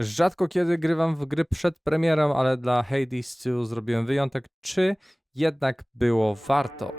Rzadko kiedy grywam w gry przed premierą, ale dla Hades 2 zrobiłem wyjątek. Czy jednak było warto?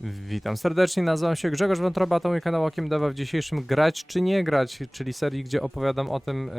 Witam serdecznie, nazywam się Grzegorz Wątroba, to mój kanał Okiem Dawa w dzisiejszym Grać czy nie grać, czyli serii, gdzie opowiadam o tym,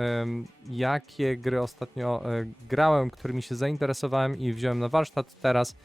jakie gry ostatnio e, grałem, którymi się zainteresowałem i wziąłem na warsztat. Teraz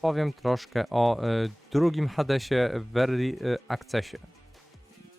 powiem troszkę o e, drugim Hadesie w Early e, Accessie.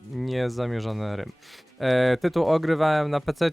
Niezamierzony rym. E, tytuł ogrywałem na PC,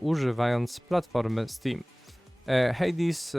używając platformy Steam. Hades,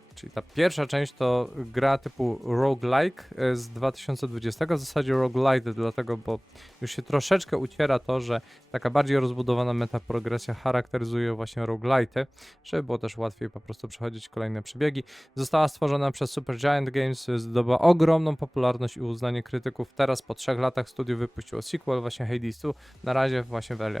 czyli ta pierwsza część, to gra typu roguelike e, z 2020. W zasadzie roguelite, dlatego, bo już się troszeczkę uciera to, że taka bardziej rozbudowana metaprogresja charakteryzuje właśnie roguelite, żeby było też łatwiej po prostu przechodzić kolejne przebiegi. Została stworzona przez Supergiant Games, zdobyła ogromną popularność i uznanie krytyków. Teraz po trzech latach studio wypuściło sequel właśnie Hades 2, na razie właśnie w Early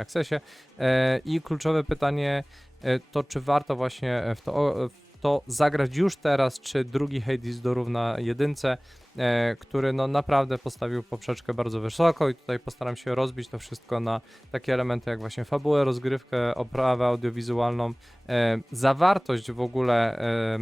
Accessie. E, I kluczowe pytanie e, to, czy warto właśnie w to, w to zagrać już teraz, czy drugi Hades dorówna jedynce, e, który no naprawdę postawił poprzeczkę bardzo wysoko i tutaj postaram się rozbić to wszystko na takie elementy jak właśnie fabułę, rozgrywkę, oprawę audiowizualną, e, zawartość w ogóle e,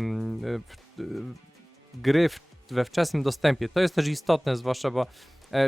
gry we wczesnym dostępie. To jest też istotne, zwłaszcza bo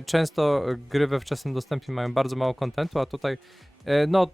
często gry we wczesnym dostępie mają bardzo mało kontentu, a tutaj e, no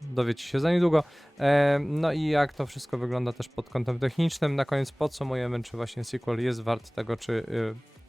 dowiecie się za niedługo. E, no i jak to wszystko wygląda też pod kątem technicznym. Na koniec podsumujemy, czy właśnie sequel jest wart tego, czy,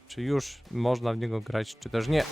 czy już można w niego grać, czy też nie.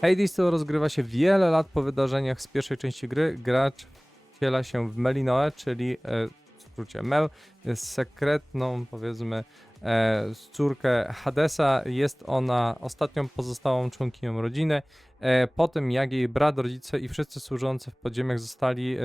Hades to rozgrywa się wiele lat po wydarzeniach z pierwszej części gry. Gracz wciela się w Melinoe, czyli e, skrócie Mel, sekretną, powiedzmy, e, córkę Hadesa. Jest ona ostatnią pozostałą członkinią rodziny. E, po tym, jak jej brat, rodzice i wszyscy służący w podziemiach zostali e,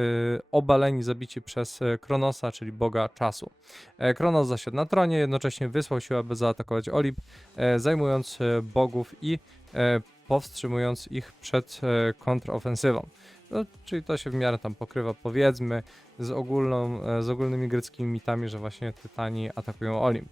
obaleni, zabici przez e, Kronosa, czyli boga czasu. E, Kronos zasiadł na tronie, jednocześnie wysłał sił, aby zaatakować Olib, e, zajmując e, bogów i e, powstrzymując ich przed e, kontrofensywą. No, czyli to się w miarę tam pokrywa, powiedzmy, z, ogólną, e, z ogólnymi greckimi mitami, że właśnie Tytani atakują Olimp.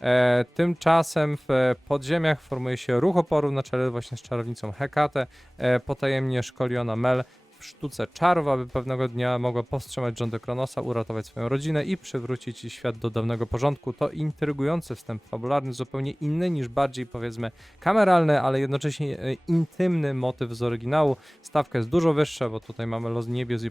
E, tymczasem w podziemiach formuje się ruch oporu na czele właśnie z czarownicą Hekatę, e, potajemnie szkoliona Mel sztuce czarów, aby pewnego dnia mogła powstrzymać rządy Kronosa, uratować swoją rodzinę i przywrócić świat do dawnego porządku. To intrygujący wstęp fabularny, zupełnie inny niż bardziej powiedzmy kameralny, ale jednocześnie e, intymny motyw z oryginału. Stawka jest dużo wyższa, bo tutaj mamy los niebios i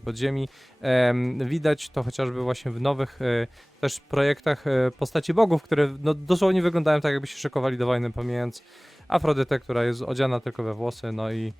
podziemi. Em, widać to chociażby właśnie w nowych e, też projektach e, postaci bogów, które no, dosłownie wyglądają tak, jakby się szykowali do wojny, pomijając Afrodytę, która jest odziana tylko we włosy, no i,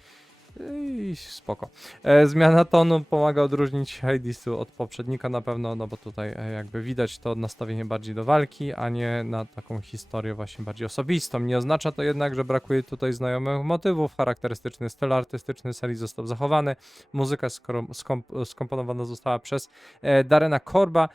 i spoko. E, zmiana tonu pomaga odróżnić Hadesu od poprzednika na pewno, no bo tutaj e, jakby widać to nastawienie bardziej do walki, a nie na taką historię właśnie bardziej osobistą. Nie oznacza to jednak, że brakuje tutaj znajomych motywów, charakterystyczny styl artystyczny serii został zachowany, muzyka skomp, skomponowana została przez e, Darena Korba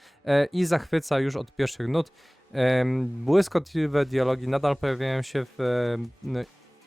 i zachwyca już od pierwszych nut. Błyskotliwe dialogi nadal pojawiają się w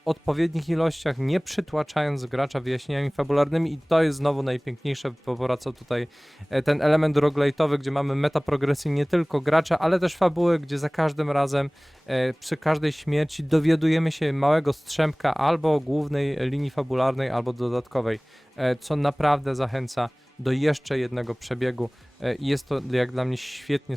odpowiednich ilościach, nie przytłaczając gracza wyjaśnieniami fabularnymi i to jest znowu najpiękniejsze, bo wraca tutaj e, ten element roguelite'owy, gdzie mamy metaprogresję nie tylko gracza, ale też fabuły, gdzie za każdym razem e, przy każdej śmierci dowiadujemy się małego strzępka albo głównej linii fabularnej, albo dodatkowej, e, co naprawdę zachęca do jeszcze jednego przebiegu i jest to jak dla mnie świetnie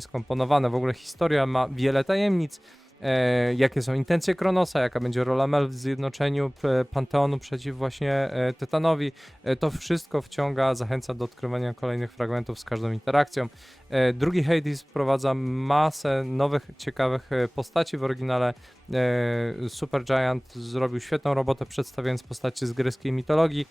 skomponowane. W ogóle historia ma wiele tajemnic, e, jakie są intencje Kronosa, jaka będzie rola Mel w zjednoczeniu e, Panteonu przeciw właśnie e, Tytanowi. E, to wszystko wciąga, zachęca do odkrywania kolejnych fragmentów z każdą interakcją. E, drugi Hades wprowadza masę nowych, ciekawych e, postaci w oryginale. E, Supergiant zrobił świetną robotę przedstawiając postacie z greckiej mitologii.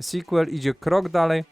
Sequel idzie krok dalej,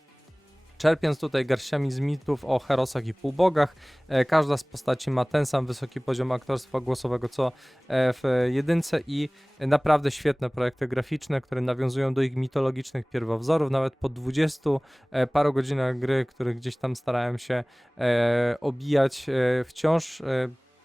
czerpiąc tutaj garściami z mitów o herosach i półbogach. E, każda z postaci ma ten sam wysoki poziom aktorstwa głosowego co e, w jedynce i naprawdę świetne projekty graficzne, które nawiązują do ich mitologicznych pierwowzorów. Nawet po 20 e, paru godzinach gry, których gdzieś tam starałem się obijać, wciąż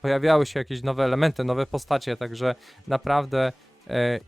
pojawiały się jakieś nowe elementy, nowe postacie, także naprawdę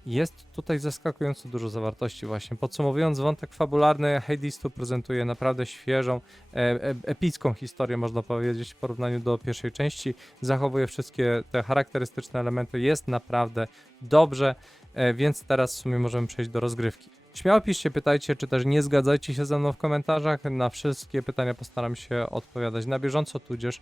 Jest tutaj zaskakująco dużo zawartości właśnie. Podsumowując wątek fabularny, Hades tu prezentuje naprawdę świeżą, e, e, epicką historię, można powiedzieć, w porównaniu do pierwszej części. Zachowuje wszystkie te charakterystyczne elementy, jest naprawdę dobrze, e, więc teraz w sumie możemy przejść do rozgrywki. Śmiało piszcie, pytajcie, czy też nie zgadzajcie się ze mną w komentarzach. Na wszystkie pytania postaram się odpowiadać na bieżąco, tudzież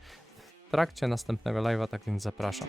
w trakcie następnego live'a, tak więc zapraszam.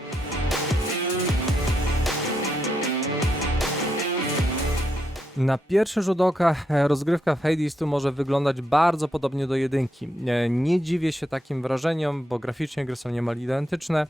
Na pierwszy rzut oka e, rozgrywka w Hades tu może wyglądać bardzo podobnie do jedynki. E, Nie dziwię się takim wrażeniom, bo graficznie gry są niemal identyczne.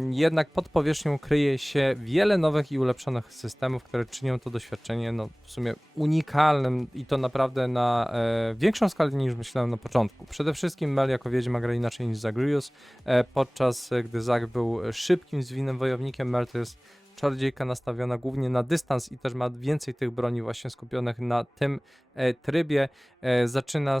Jednak pod powierzchnią kryje się wiele nowych i ulepszonych systemów, które czynią to doświadczenie no, w sumie unikalnym i to naprawdę na e, większą skalę niż myślałem na początku. Przede wszystkim Mel jako wiedźma gra inaczej niż Zagreus, e, podczas gdy Zag był szybkim, zwinnym wojownikiem, Mel to jest czarodziejka nastawiona głównie na dystans i też ma więcej tych broni właśnie skupionych na tym e, trybie. E, zaczyna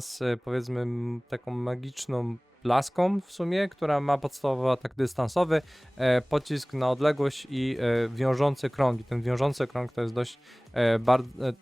z e, powiedzmy taką magiczną laską w sumie, która ma podstawowy atak dystansowy, e, pocisk na odległość i e, wiążący krąg. I ten wiążący krąg to jest dość e, bardzo... E,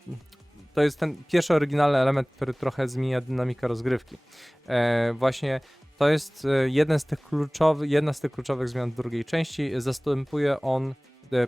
to jest ten pierwszy oryginalny element, który trochę zmienia dynamikę rozgrywki. E, właśnie to jest e, jeden z tych kluczowych, jedna z tych kluczowych zmian w drugiej części. Zastępuje on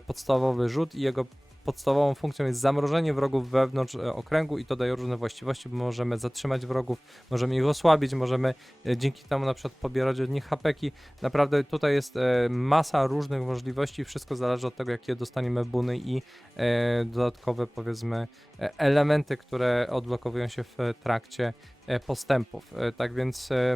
podstawowy rzut i jego podstawową funkcją jest zamrożenie wrogów wewnątrz e, okręgu i to daje różne właściwości, bo możemy zatrzymać wrogów, możemy ich osłabić, możemy e, dzięki temu na przykład pobierać od nich hapeki. Naprawdę tutaj jest e, masa różnych możliwości, wszystko zależy od tego, jakie dostaniemy buny i e, dodatkowe powiedzmy e, elementy, które odblokowują się w trakcie e, postępów. E, Tak więc e,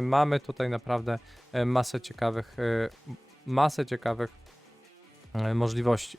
mamy tutaj naprawdę e, masę ciekawych, e, masę ciekawych e, możliwości.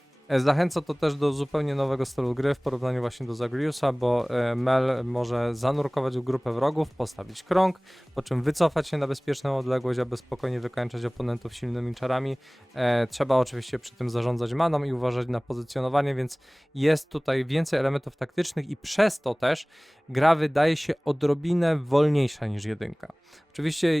E, Zachęca to też do zupełnie nowego stylu gry w porównaniu właśnie do Zagriusa, bo e, Mel może zanurkować w grupę wrogów, postawić krąg, po czym wycofać się na bezpieczną odległość, aby spokojnie wykańczać oponentów silnymi czarami. E, trzeba oczywiście przy tym zarządzać maną i uważać na pozycjonowanie, więc jest tutaj więcej elementów taktycznych i przez to też gra wydaje się odrobinę wolniejsza niż jedynka. Oczywiście,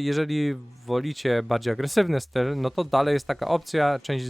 jeżeli wolicie bardziej agresywny styl, no to dalej jest taka opcja. Część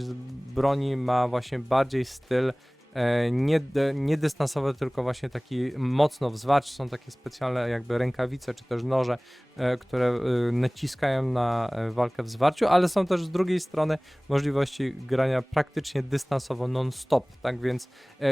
broni ma właśnie bardziej styl e, nie, nie dystansowy, tylko właśnie taki mocno wzwacz. Są takie specjalne jakby rękawice czy też noże, e, które e, naciskają na walkę w zwarciu, ale są też z drugiej strony możliwości grania praktycznie dystansowo non-stop. Tak więc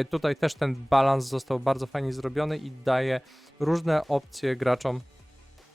tutaj też ten balans został bardzo fajnie zrobiony i daje różne opcje graczom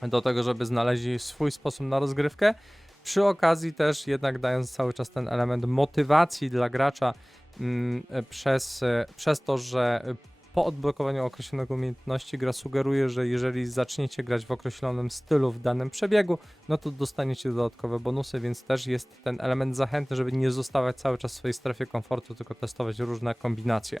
do tego, żeby znaleźli swój sposób na rozgrywkę. Przy okazji też jednak dając cały czas ten element motywacji dla gracza mm, przez, przez to, że po odblokowaniu określonych umiejętności gra sugeruje, że jeżeli zaczniecie grać w określonym stylu w danym przebiegu, no to dostaniecie dodatkowe bonusy, więc też jest ten element zachęty, żeby nie zostawać cały czas w swojej strefie komfortu, tylko testować różne kombinacje.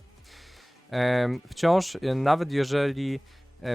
Wciąż, e, nawet jeżeli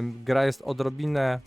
gra jest odrobinę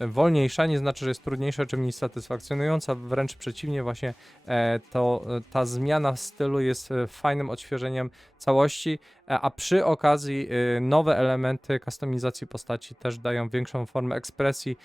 wolniejsza, nie znaczy, że jest trudniejsza czy mniej satysfakcjonująca, wręcz przeciwnie, właśnie e, to, e, ta zmiana stylu jest e, fajnym odświeżeniem całości, e, a przy okazji e, nowe elementy kustomizacji postaci też dają większą formę ekspresji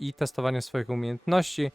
i testowania swoich umiejętności.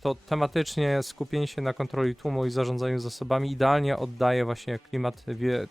To tematycznie skupienie się na kontroli tłumu i zarządzaniu zasobami idealnie oddaje właśnie klimat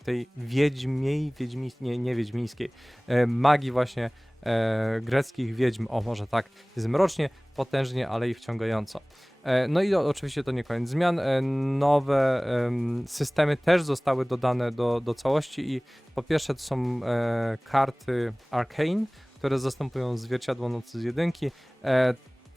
tej wiedźmiej, wiedźmi, nie, nie wiedźmińskiej, e, magii właśnie e, greckich wiedźm, o może tak, jest mrocznie, potężnie, ale i wciągająco. E, no i oczywiście to nie koniec zmian, e, nowe em, systemy też zostały dodane do, do całości i po pierwsze to są e, karty Arcane, które zastępują zwierciadło nocy z jedynki,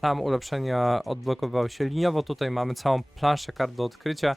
tam ulepszenia odblokowywały się liniowo, tutaj mamy całą planszę kart do odkrycia,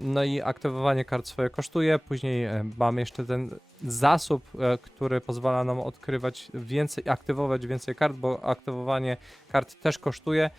no i aktywowanie kart swoje kosztuje, później mamy jeszcze ten zasób, który pozwala nam odkrywać więcej, aktywować więcej kart, bo aktywowanie kart też kosztuje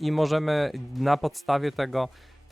i możemy na podstawie tego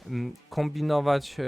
mm, kombinować, e,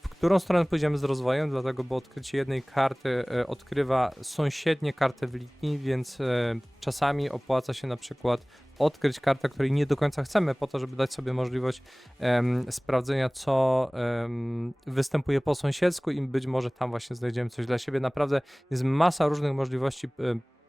w którą stronę pójdziemy z rozwojem, dlatego, bo odkrycie jednej karty e, odkrywa sąsiednie karty w linii, więc e, czasami opłaca się na przykład odkryć kartę, której nie do końca chcemy, po to, żeby dać sobie możliwość em, sprawdzenia, co em, występuje po sąsiedzku i być może tam właśnie znajdziemy coś dla siebie. Naprawdę jest masa różnych możliwości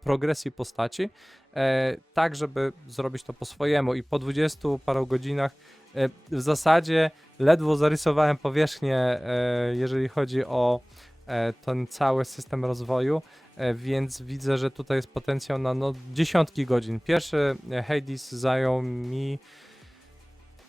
progresji postaci, e, tak żeby zrobić to po swojemu i po 20 paru godzinach e, w zasadzie ledwo zarysowałem powierzchnię, e, jeżeli chodzi o ten cały system rozwoju, więc widzę, że tutaj jest potencjał na no, dziesiątki godzin. Pierwszy Hades zajął mi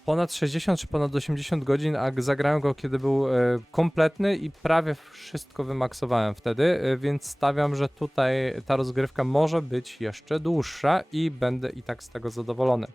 ponad 60 czy ponad 80 godzin, a zagrałem go kiedy był e, kompletny i prawie wszystko wymaksowałem wtedy, e, więc stawiam, że tutaj ta rozgrywka może być jeszcze dłuższa i będę i tak z tego zadowolony.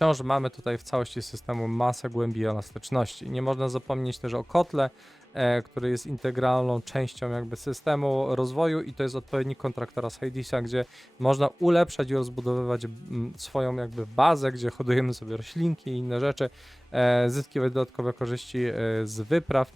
Wciąż mamy tutaj w całości systemu masę głębi elastyczności. Nie można zapomnieć też o kotle, e, który jest integralną częścią jakby systemu rozwoju i to jest odpowiednik kontraktora z Hadesa, gdzie można ulepszać i rozbudowywać mm, swoją jakby bazę, gdzie hodujemy sobie roślinki i inne rzeczy, e, zyskiwać dodatkowe korzyści e, z wypraw.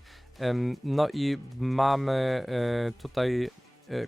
No i mamy e, tutaj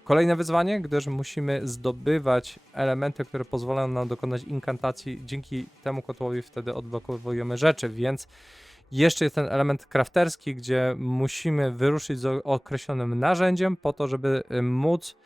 kolejne wyzwanie, gdyż musimy zdobywać elementy, które pozwalają nam dokonać inkantacji. Dzięki temu kotłowi wtedy odblokowujemy rzeczy, więc jeszcze jest ten element crafterski, gdzie musimy wyruszyć z określonym narzędziem po to, żeby y, móc,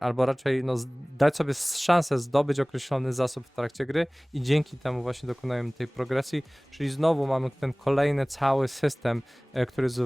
albo raczej no, dać sobie szansę zdobyć określony zasób w trakcie gry i dzięki temu właśnie dokonujemy tej progresji, czyli znowu mamy ten kolejny cały system, y, który jest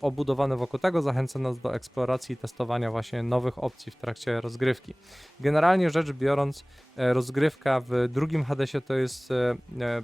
obudowany wokół tego, zachęca nas do eksploracji i testowania właśnie nowych opcji w trakcie rozgrywki. Generalnie rzecz biorąc, e, rozgrywka w drugim Hadesie to jest e, e,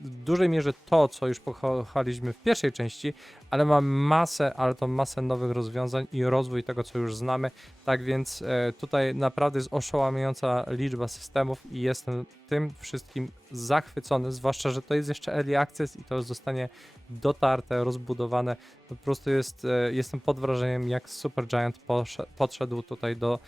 w dużej mierze to, co już pokochaliśmy w pierwszej części, ale ma masę, ale to masę nowych rozwiązań i rozwój tego, co już znamy. Tak więc e, tutaj naprawdę jest oszałamiająca liczba systemów i jestem tym wszystkim zachwycony, zwłaszcza, że to jest jeszcze early access i to zostanie dotarte, rozbudowane. Po prostu jest, e, jestem pod wrażeniem, jak Supergiant posze- podszedł tutaj do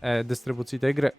e, dystrybucji tej gry.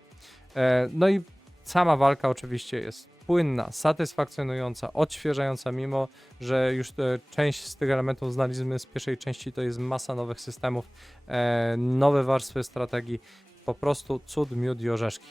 No i sama walka oczywiście jest płynna, satysfakcjonująca, odświeżająca, mimo że już e, część z tych elementów znaliśmy z pierwszej części, to jest masa nowych systemów, e, nowe warstwy strategii, po prostu cud, miód i orzeszki.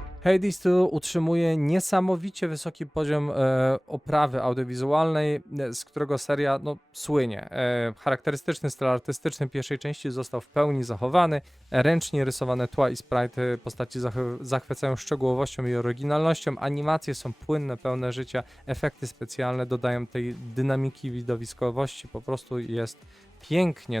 Hades tu utrzymuje niesamowicie wysoki poziom e, oprawy audiowizualnej, e, z którego seria no, słynie. E, charakterystyczny styl artystyczny pierwszej części został w pełni zachowany. Ręcznie rysowane tła i sprite postaci zach- zachwycają szczegółowością i oryginalnością. Animacje są płynne, pełne życia. Efekty specjalne dodają tej dynamiki widowiskowości. Po prostu jest pięknie.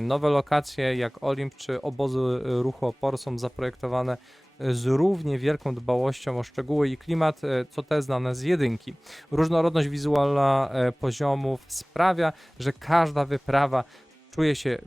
Nowe lokacje jak Olimp czy obozy e, ruchu oporu są zaprojektowane z równie wielką dbałością o szczegóły i klimat, e, co te znane z jedynki. Różnorodność wizualna e, poziomów sprawia, że każda wyprawa czuje się,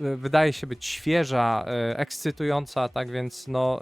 e, wydaje się być świeża, ekscytująca, tak więc no,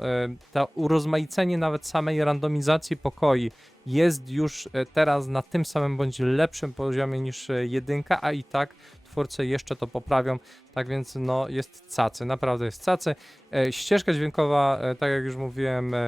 to urozmaicenie nawet samej randomizacji pokoi jest już teraz na tym samym bądź lepszym poziomie niż jedynka, a i tak twórcy jeszcze to poprawią, tak więc no jest cacy, naprawdę jest cacy. E, ścieżka dźwiękowa, e, tak jak już mówiłem, e,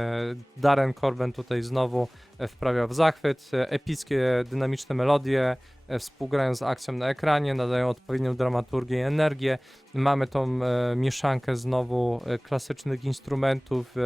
Darren Corben tutaj znowu wprawia w zachwyt, epickie, dynamiczne melodie, współgrają z akcją na ekranie, nadają odpowiednią dramaturgię i energię. Mamy tą e, mieszankę znowu e, klasycznych instrumentów, e,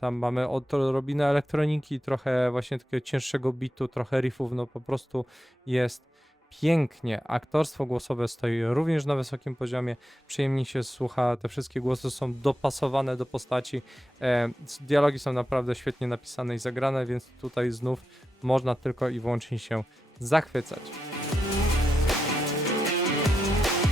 tam mamy odrobinę elektroniki, trochę właśnie takiego cięższego bitu, trochę riffów, no po prostu jest pięknie. Aktorstwo głosowe stoi również na wysokim poziomie. Przyjemnie się słucha, te wszystkie głosy są dopasowane do postaci. E, dialogi są naprawdę świetnie napisane i zagrane, więc tutaj znów można tylko i wyłącznie się zachwycać.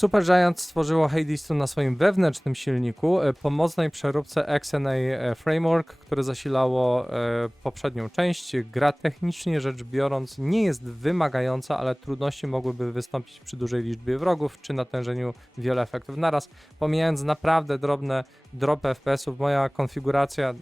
Supergiant stworzyło Hadesu na swoim wewnętrznym silniku, e, pomocnej przeróbce XNA e, Framework, które zasilało e, poprzednią część. Gra technicznie rzecz biorąc nie jest wymagająca, ale trudności mogłyby wystąpić przy dużej liczbie wrogów czy natężeniu wiele efektów naraz. Pomijając naprawdę drobne dropy FPS-ów, moja konfiguracja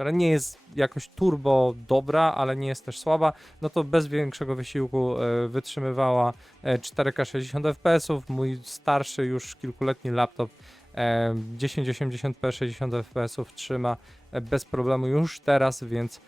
która nie jest jakoś turbo dobra, ale nie jest też słaba, no to bez większego wysiłku e, wytrzymywała e, 4K 60 fps. Mój starszy już kilkuletni laptop e, 1080p 60 fps trzyma e, bez problemu już teraz, więc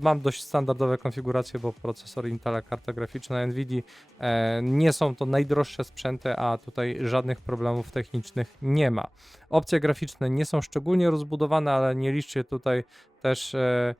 mam dość standardowe konfiguracje, bo procesor Intela, karta graficzna Nvidia e, nie są to najdroższe sprzęty, a tutaj żadnych problemów technicznych nie ma. Opcje graficzne nie są szczególnie rozbudowane, ale nie liczcie tutaj też e,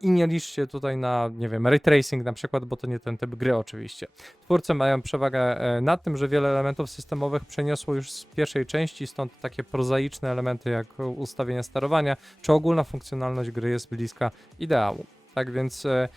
i nie liczcie tutaj na, nie wiem, ray tracing na przykład, bo to nie ten typ gry oczywiście. Twórcy mają przewagę e, nad tym, że wiele elementów systemowych przeniosło już z pierwszej części, stąd takie prozaiczne elementy jak ustawienie sterowania, czy ogólna funkcjonalność gry jest bliska ideału. Tak więc e,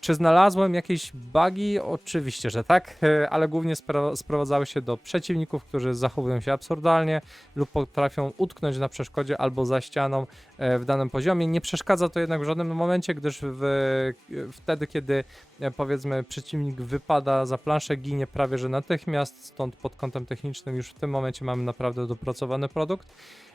czy znalazłem jakieś bugi? Oczywiście, że tak, e, ale głównie sprowadzały się do przeciwników, którzy zachowują się absurdalnie lub potrafią utknąć na przeszkodzie albo za ścianą e, w danym poziomie. Nie przeszkadza to jednak w żadnym momencie, gdyż w, wtedy, kiedy e, powiedzmy przeciwnik wypada za planszę, ginie prawie że natychmiast, stąd pod kątem technicznym już w tym momencie mamy naprawdę dopracowany produkt.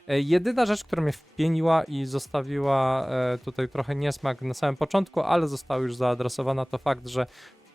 E, Jedyna rzecz, która mnie wpieniła i zostawiła e, tutaj trochę niesmak na samym początku, ale została już zaadresowana, to fakt, że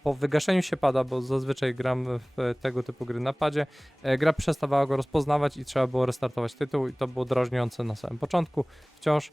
po wygaszeniu się pada, bo zazwyczaj gram w tego typu gry na padzie, e, gra przestawała go rozpoznawać i trzeba było restartować tytuł i to było drażniące na samym początku. Wciąż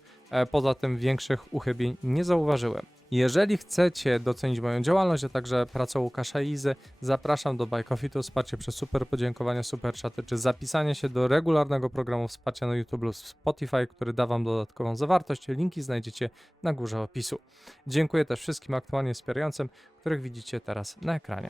poza tym większych uchybień nie zauważyłem. Jeżeli chcecie docenić moją działalność, a także pracę Łukasza Izy, zapraszam do to wsparcie przez super podziękowania, super czaty, czy zapisanie się do regularnego programu wsparcia na YouTube lub Spotify, który da Wam dodatkową zawartość. Linki znajdziecie na górze opisu. Dziękuję też wszystkim aktualnie wspierającym, których widzicie teraz na ekranie.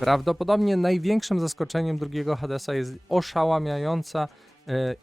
Prawdopodobnie największym zaskoczeniem drugiego Hadesa jest oszałamiająca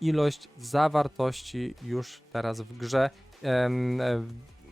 ilość zawartości już teraz w grze, e,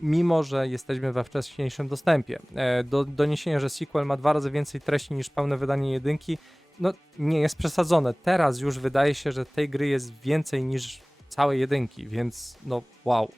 mimo że jesteśmy we wcześniejszym dostępie. E, Do, doniesienie, że sequel ma dwa razy więcej treści niż pełne wydanie jedynki, no nie jest przesadzone. Teraz już wydaje się, że tej gry jest więcej niż całej jedynki, więc no wow.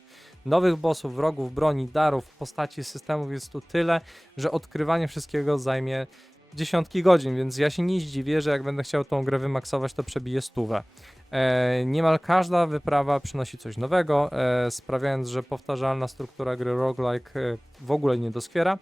Nowych bossów, wrogów, broni, darów, postaci, systemów jest tu tyle, że odkrywanie wszystkiego zajmie dziesiątki godzin, więc ja się nie zdziwię, że jak będę chciał tą grę wymaksować, to przebiję stówę. E, niemal każda wyprawa przynosi coś nowego, e, sprawiając, że powtarzalna struktura gry roguelike e, w ogóle nie doskwiera.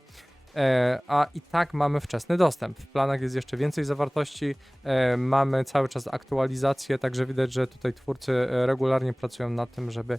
E, a i tak mamy wczesny dostęp. W planach jest jeszcze więcej zawartości, e, mamy cały czas aktualizacje, także widać, że tutaj twórcy e, regularnie pracują nad tym, żeby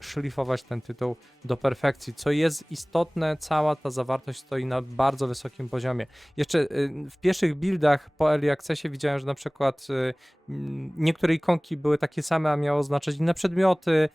szlifować ten tytuł do perfekcji. Co jest istotne, cała ta zawartość stoi na bardzo wysokim poziomie. Jeszcze w pierwszych buildach po Early Accessie widziałem, że na przykład niektóre ikonki były takie same, a miało oznaczać inne przedmioty,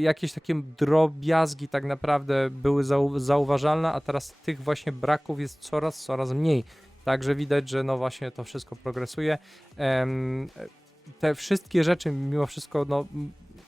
jakieś takie drobiazgi tak naprawdę były zau zauważalne, a teraz tych właśnie braków jest coraz, coraz mniej. Także widać, że no właśnie to wszystko progresuje. Te wszystkie rzeczy mimo wszystko no,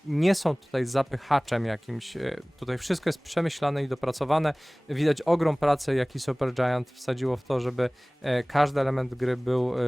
nie są tutaj zapychaczem jakimś. e, Tutaj wszystko jest przemyślane i dopracowane. Widać ogrom pracy, jaki Supergiant wsadziło w to, żeby e, każdy element gry był, e,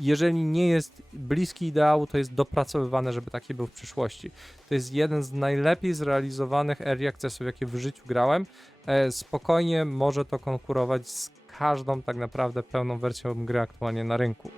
jeżeli nie jest bliski ideału, to jest dopracowywane, żeby taki był w przyszłości. To jest jeden z najlepiej zrealizowanych early accessów, jakie w życiu grałem. E, Spokojnie może to konkurować z każdą tak naprawdę pełną wersją gry aktualnie na rynku.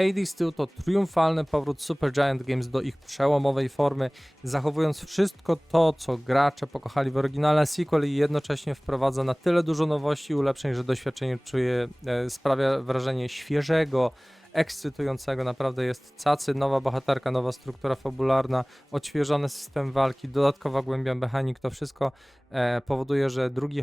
Hades 2 to triumfalny powrót Supergiant Games do ich przełomowej formy, zachowując wszystko to, co gracze pokochali w oryginale. Sequel i jednocześnie wprowadza na tyle dużo nowości i ulepszeń, że doświadczenie czuje, e, sprawia wrażenie świeżego, ekscytującego, naprawdę jest cacy, nowa bohaterka, nowa struktura fabularna, odświeżony system walki, dodatkowa głębia mechanik, to wszystko e, powoduje, że drugi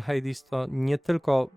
Hades to nie tylko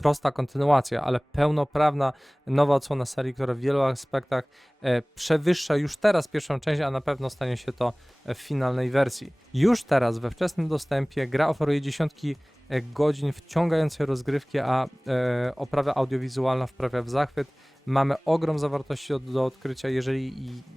prosta kontynuacja, ale pełnoprawna nowa odsłona serii, która w wielu aspektach e, przewyższa już teraz pierwszą część, a na pewno stanie się to w finalnej wersji. Już teraz we wczesnym dostępie gra oferuje dziesiątki e, godzin wciągającej rozgrywki, a e, oprawa audiowizualna wprawia w zachwyt. Mamy ogrom zawartości do odkrycia, jeżeli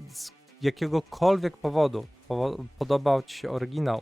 z jakiegokolwiek powodu powo- podobał Ci się oryginał,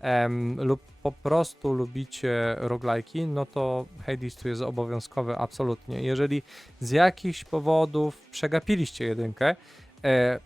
em, lub po prostu lubicie roglajki, no to Hades tu jest obowiązkowy absolutnie. Jeżeli z jakichś powodów przegapiliście jedynkę, e,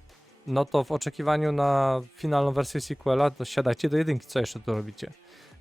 no to w oczekiwaniu na finalną wersję sequela, to siadajcie do jedynki, co jeszcze tu robicie?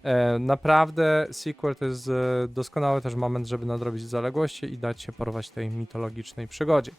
E, naprawdę sequel to jest e, doskonały też moment, żeby nadrobić zaległości i dać się porwać tej mitologicznej przygodzie.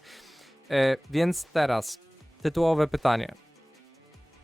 E, więc teraz tytułowe pytanie.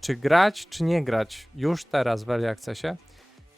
Czy grać, czy nie grać już teraz w Early Accessie?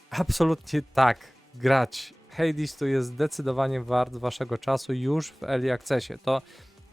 Absolutnie tak, grać. Hades tu jest zdecydowanie wart waszego czasu już w Early Accessie. To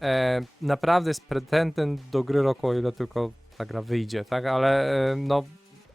e, naprawdę jest pretendent do gry roku, o ile tylko ta gra wyjdzie, tak? Ale e, no,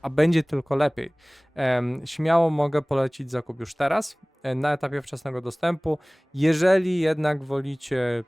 a będzie tylko lepiej. Em, śmiało mogę polecić zakup już teraz, e, na etapie wczesnego dostępu. Jeżeli jednak wolicie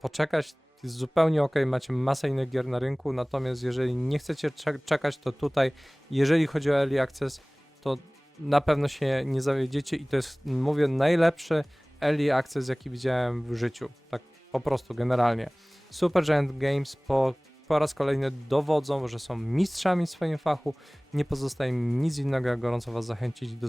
poczekać, jest zupełnie ok, macie masę innych gier na rynku, natomiast jeżeli nie chcecie cze- czekać, to tutaj, jeżeli chodzi o Early Access, to na pewno się nie zawiedziecie i to jest, mówię, najlepszy Early Access, jaki widziałem w życiu, tak po prostu generalnie. Supergiant Games po, po raz kolejny dowodzą, że są mistrzami w swoim fachu, nie pozostaje mi nic innego, jak gorąco Was zachęcić do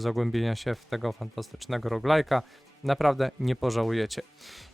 zagłębienia się w tego fantastycznego roguelike'a. Naprawdę nie pożałujecie.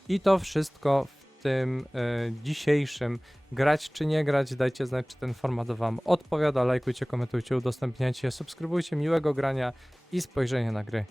I to wszystko tym e, dzisiejszym. Grać czy nie grać, dajcie znać, czy ten format Wam odpowiada. Lajkujcie, komentujcie, udostępniajcie, subskrybujcie, miłego grania i spojrzenia na gry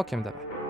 okiem Deva.